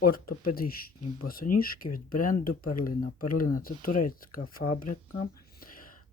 ортопедичні босоніжки від бренду Перлина. Перлина це турецька фабрика.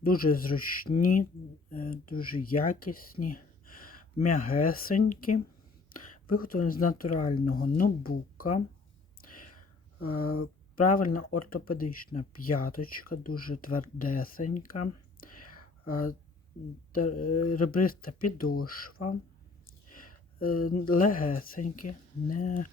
Дуже зручні, е, дуже якісні, м'ягесенькі. Виготовлені з натурального нобука. Е, Правильна ортопедична п'яточка, дуже твердесенька. Е, Ребриста підошва. Легесенькі, не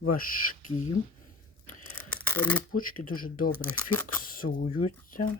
важкі. Ліпучки дуже добре фіксуються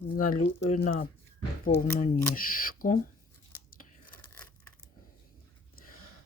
на, е, на повну ніжку.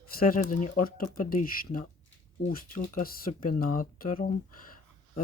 Всередині ортопедична устілка з супінатором, е,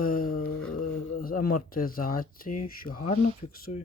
з амортизацією, що гарно фіксує,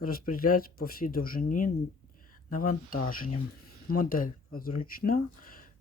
розподіляється по всій довжині навантаженням. Модель зручна,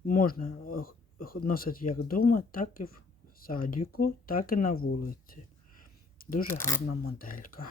можна е, носити як вдома, так і в садіку, так і на вулиці. Дуже гарна моделька.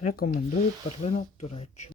Рекомендую перлину Туреччину.